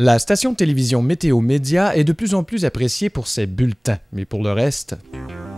La station de télévision Météo Média est de plus en plus appréciée pour ses bulletins, mais pour le reste,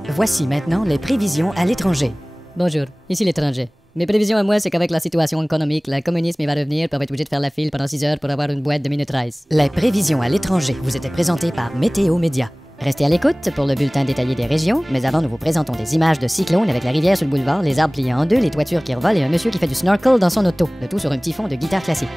Voici maintenant les prévisions à l'étranger. Bonjour, ici l'étranger. Mes prévisions à moi, c'est qu'avec la situation économique, le communisme va revenir, va être obligé de faire la file pendant 6 heures pour avoir une boîte de minute 13. Les prévisions à l'étranger vous étaient présentées par Météo Média. Restez à l'écoute pour le bulletin détaillé des régions, mais avant, nous vous présentons des images de cyclones avec la rivière sur le boulevard, les arbres pliés en deux, les toitures qui revolent et un monsieur qui fait du snorkel dans son auto, le tout sur un petit fond de guitare classique.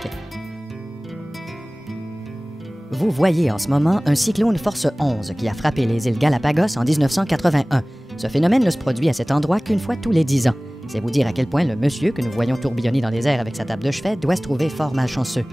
Vous voyez en ce moment un cyclone force 11 qui a frappé les îles Galapagos en 1981. Ce phénomène ne se produit à cet endroit qu'une fois tous les 10 ans. C'est vous dire à quel point le monsieur que nous voyons tourbillonner dans les airs avec sa table de chevet doit se trouver fort malchanceux.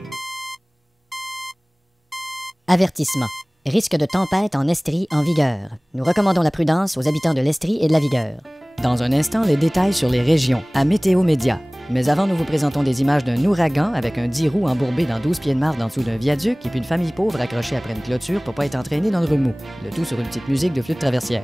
Avertissement. Risque de tempête en Estrie en vigueur. Nous recommandons la prudence aux habitants de l'Estrie et de la vigueur. Dans un instant, les détails sur les régions à Météo Média. Mais avant, nous vous présentons des images d'un ouragan avec un 10 roues embourbé dans 12 pieds de marde en dessous d'un viaduc et puis une famille pauvre accrochée après une clôture pour pas être entraînée dans le remous. Le tout sur une petite musique de flûte traversière.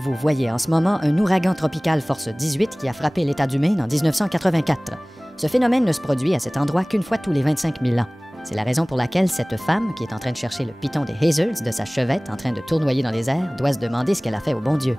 Vous voyez en ce moment un ouragan tropical force 18 qui a frappé l'État du Maine en 1984. Ce phénomène ne se produit à cet endroit qu'une fois tous les 25 000 ans. C'est la raison pour laquelle cette femme, qui est en train de chercher le piton des Hazels de sa chevette en train de tournoyer dans les airs, doit se demander ce qu'elle a fait au bon Dieu.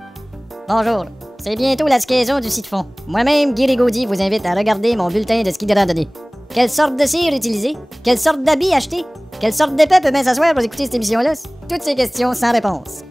Bonjour, c'est bientôt la skiaison du site fond. Moi-même, Guy Rigaudy, vous invite à regarder mon bulletin de ski de randonnée. Quelle sorte de cire utiliser? Quelle sorte d'habit acheter? Quelle sorte d'épée peut bien s'asseoir pour écouter cette émission-là? Toutes ces questions sans réponse.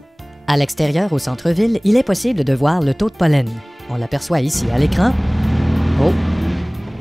À l'extérieur, au centre-ville, il est possible de voir le taux de pollen. On l'aperçoit ici à l'écran. Oh,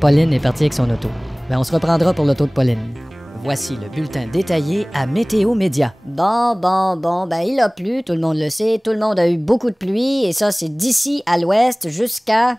Pauline est partie avec son auto. Mais on se reprendra pour le taux de pollen. Voici le bulletin détaillé à Météo Média. Bon, bon, bon, ben il a plu, tout le monde le sait, tout le monde a eu beaucoup de pluie, et ça c'est d'ici à l'ouest jusqu'à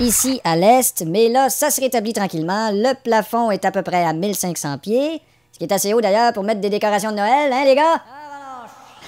ici à l'est, mais là ça se rétablit tranquillement, le plafond est à peu près à 1500 pieds, ce qui est assez haut d'ailleurs pour mettre des décorations de Noël, hein les gars?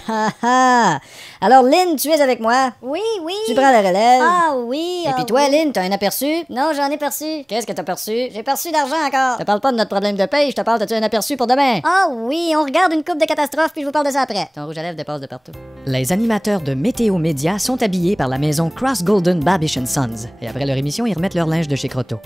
Ah ah! Alors Lynn, tu es avec moi? Oui, oui. Tu prends la relève? Ah oui. Et ah puis toi, oui. Lynn, t'as un aperçu? Non, j'en ai perçu. Qu'est-ce que t'as perçu? J'ai perçu d'argent encore. Je te parle pas de notre problème de paye, je te parle de tu un aperçu pour demain? Ah oui, on regarde une coupe de catastrophe puis je vous parle de ça après. Ton rouge à lèvres dépasse de partout. Les animateurs de Météo Média sont habillés par la maison Cross Golden Babish Sons. Et après leur émission, ils remettent leur linge de chez Croteau.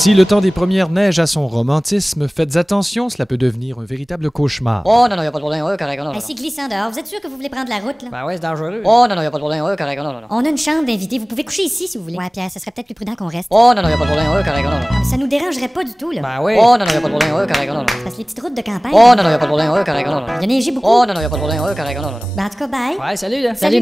Si le temps des premières neiges a son romantisme, faites attention, cela peut devenir un véritable cauchemar. Oh non, non, y a pas de problème, ouais, correct, non, non. Hey, c'est glissant dehors. Vous êtes sûr que vous voulez prendre la route, là? Ben ouais, c'est dangereux. Oh non, non, y a pas de problème, ouais, correct, non, non, non. On a une chambre d'invités. Vous pouvez coucher ici si vous voulez. Ouais, Pierre, ce serait peut-être plus prudent qu'on reste. Oh non, non, y a pas de problème, ouais, correct, non, non, non. Ça nous dérangerait pas du tout, là. Ben oui. Oh non, non, y a pas de problème, ouais, correct, non, non, non. Parce que les petites routes de campagne. Oh non, non, y a pas de problème, ouais, correct, non, non, non. Il y a neigé beaucoup. Oh non, non, y a pas de problème, ouais, correct, non, non, non. Ben, en tout cas, bye. Ouais, salut, là. Salut,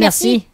merci.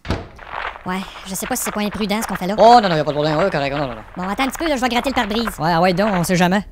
Ouais, je sais pas si c'est pas imprudent ce qu'on fait là. Oh non, non, y a pas de problème, ouais, correct, non, non, non. Bon, attends un petit peu, là, je vais gratter le pare-brise. Ouais, ah ouais, donc, on sait jamais.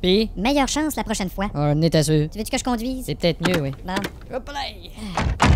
Pis, Meilleure chance la prochaine fois. on était sûr. Tu veux-tu que je conduise? C'est peut-être mieux, oui. Bon. Hop là!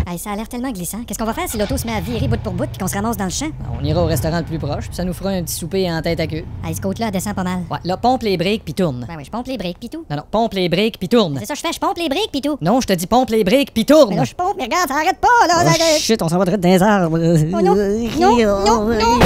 Hey, ça a l'air tellement glissant. Qu'est-ce qu'on va faire si l'auto se met à virer bout pour bout puis qu'on se ramasse dans le champ? On ira au restaurant le plus proche, puis ça nous fera un petit souper en tête à queue. Hey, ce côte-là descend pas mal. Ouais, là, pompe les briques puis tourne. Ben oui, je pompe les briques pis tout. Non, non, pompe les briques puis tourne. C'est ça que je fais, je pompe les briques pis tout. Non, je te dis pompe les briques puis tourne. Mais là, je pompe, mais regarde, ça arrête pas, là. Oh, ça- shit, on s'en va direct dans les arbres. Oh non, non, non, non.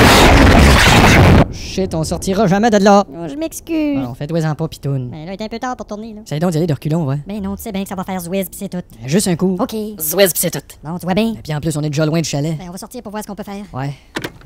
Shit, on sortira jamais de là. Oh, je m'excuse. Alors, fais-toi-en pas puis tourne. Ben là, il est un peu tard pour tourner, là. Essaye donc d'y aller de reculons, ouais. Ben non, tu sais bien que ça va faire Zwiz pis c'est tout. Juste un coup. OK. Zouez pis c'est tout. Bon, tu vois bien. Et puis en plus, on est déjà loin du chalet. Ben, on va sortir pour voir ce qu'on peut faire. Ouais.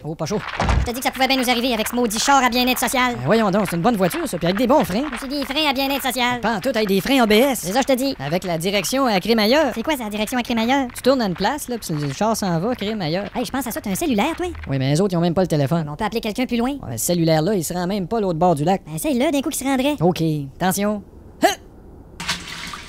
Oh, pas chaud. Je te dis que ça pouvait bien nous arriver avec ce maudit char à bien-être social. Ben, voyons donc, c'est une bonne voiture, ça, puis avec des bons freins. C'est des freins à bien-être social. Pas en tout, avec des freins ABS. C'est ça, je te dis. Avec la direction à crémailleur. C'est quoi, c'est la direction à crémailleur? Tu tournes à une place, là, puis le char s'en va, crémailleur. Hey, je pense à ça, t'as un cellulaire, toi. Oui, mais les autres, ils ont même pas le téléphone. On peut appeler quelqu'un plus loin. Ouais, ce cellulaire-là, il se rend même pas l'autre bord du lac. Ben, essaye-le d'un coup qui se rendrait. OK, attention.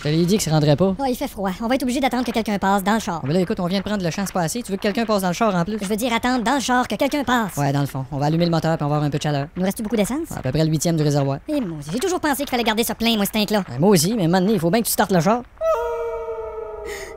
L'ai dit qu'il se rendrait pas? Oh, il fait froid. On va être obligé d'attendre que quelqu'un passe dans le char. Ben là, écoute, on vient de prendre le champ passé. Tu veux que quelqu'un passe dans le char en plus? Je veux dire attendre dans le char que quelqu'un passe. Ouais, dans le fond. On va allumer le moteur puis on va avoir un peu de chaleur. Il nous reste beaucoup d'essence? À peu près le huitième du réservoir. Eh, moi, j'ai toujours pensé qu'il fallait garder ça plein, moi, ce tank-là. Ben, moi aussi, mais donné, il faut bien que tu startes le char.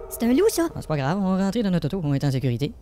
C'est un loup, ça. Ah, c'est pas grave, on va rentrer dans notre auto, on est en sécurité.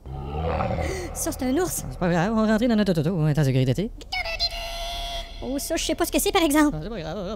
Ça, c'est un ours. C'est pas grave, on va rentrer dans notre auto, on est en sécurité. Oh, ça, je sais pas ce que c'est, par exemple. Ah,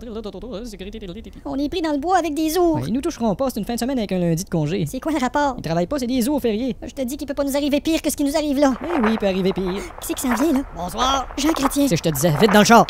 on est pris dans le bois avec des ours. Ouais, ils nous toucheront pas, c'est une fin de semaine avec un lundi de congé. C'est quoi le rapport? Ils travaillent pas, c'est des jours fériés. Je te dis qu'il peut pas nous arriver pire que ce qui nous arrive là. Eh oui, il peut arriver pire. Qui c'est qui s'en vient, là? Bonsoir. Jean Chrétien. C'est je te disais, vite dans le char.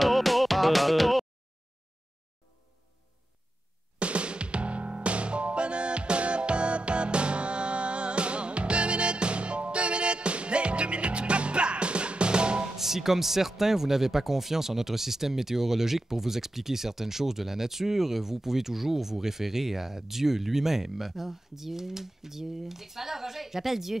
Si, comme certains, vous n'avez pas confiance en notre système météorologique pour vous expliquer certaines choses de la nature, vous pouvez toujours vous référer à Dieu lui-même. Oh, Dieu, Dieu. C'est que tu fais là, Roger? J'appelle Dieu.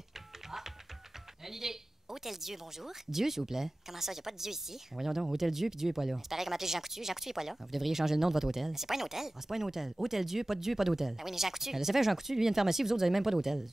Une idée. Hôtel Dieu, bonjour. Dieu, s'il vous plaît. Comment ça, y a pas de Dieu ici? Voyons donc, Hôtel Dieu, puis Dieu est pas là. C'est pareil comme appeler Jean Coutu. Jean Coutu est pas là. Ah, Vous devriez changer le nom de votre hôtel. C'est pas un hôtel? Ah, c'est pas un hôtel. Hôtel Dieu, pas de Dieu, pas d'hôtel. Ben oui, mais Jean Coutu. Ben, laissez faire Jean Coutu, lui, il y a une pharmacie, vous autres, vous avez même pas d'hôtel.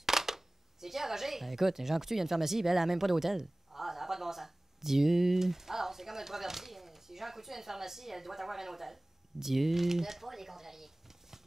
C'est qui, Roger? Ben, écoute, Jean Coutu, il y a une pharmacie, ben, elle a même pas d'hôtel. Ah, ça n'a pas de bon sens. Dieu, Ah non, c'est comme le proverbe dit. hein. Si Jean Coutu a une pharmacie, elle doit avoir un hôtel. Dieu. Ne pas les contrarier.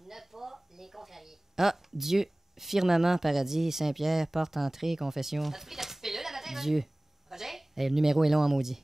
Ne pas les contrarier. Ah, Dieu. Firmament, paradis, Saint-Pierre, porte, entrée, confession. As-tu pris ta petite pilule la matin? Dieu. Roger? Eh, le numéro est long en maudit.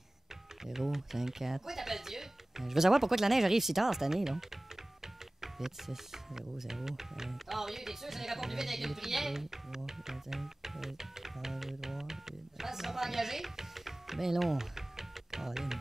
0, 5, 4. Pourquoi t'appelles Dieu? Euh, Je veux savoir pourquoi que la neige arrive si tard cette année, non? 8, 6, 0, 0, Oh, vieux, t'es sûr que ça n'ira pas plus vite avec une prière? 3, 4, 5, 6, 2, 3, 8. Je pense qu'ils sont pas engagés. Ben long. Caroline.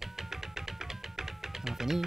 On finit?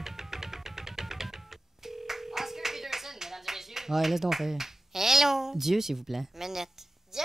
Oscar Peterson, mesdames et messieurs. Ouais, laisse donc faire. Hello. Dieu, s'il vous plaît. Minute. Dieu!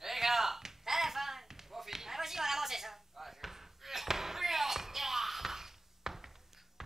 Regarde! Téléphone. C'est pas fini. Ah, vas-y, on va ramasser ça.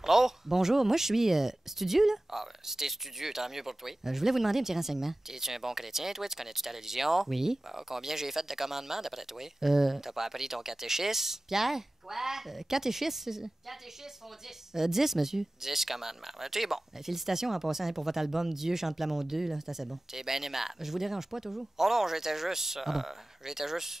Allô? Bonjour, moi je suis euh, studio, là. Ah, ben, si t'es studieux, tant mieux pour toi. Euh, je voulais vous demander un petit renseignement. T'es-tu un bon chrétien, toi? Tu connais-tu ta religion? Oui. Bah, combien j'ai fait de commandements, d'après toi? Euh, T'as pas appris ton catéchisme? Pierre, Quoi? euh, catéchisme? Catéchisme font 10. Euh, 10, monsieur. 10 commandements. Ben, t'es bon. Euh, félicitations en passant hein, pour votre album Dieu chante Plamont 2, là, c'est assez bon. T'es bien aimable. Je vous dérange pas toujours? Oh non, j'étais juste. euh, Ah bon? J'étais juste.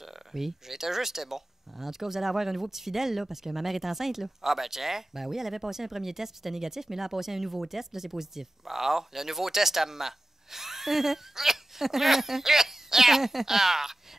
euh, Oui. J'étais juste, c'était bon. En tout cas, vous allez avoir un nouveau petit fidèle, là, parce que ma mère est enceinte, là. Ah, ben tiens. Ben oui, elle avait passé un premier test, puis c'était négatif, mais là, elle a passé un nouveau test, puis là, c'est positif. Bon, le Nouveau Testament.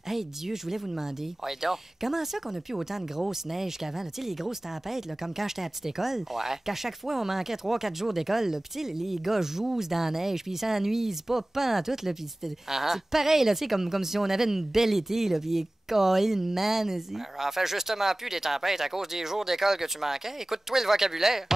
Hey, Dieu, je voulais vous demander, Ouais, donc. comment ça qu'on a plus autant de grosses neiges qu'avant? Tu sais, les grosses tempêtes, là, comme quand j'étais à la petite école? Ouais. Qu'à chaque fois, on manquait 3-4 jours d'école, là. Puis, tu sais, les gars jouent dans la neige, puis ils s'ennuisent pas, pas en tout, là. Puis, c'était c'est pareil, là, tu sais, comme, comme si on avait une belle été, là. Puis, une man aussi. Ben, J'en fais justement plus des tempêtes à cause des jours d'école que tu manquais. Écoute-toi le vocabulaire.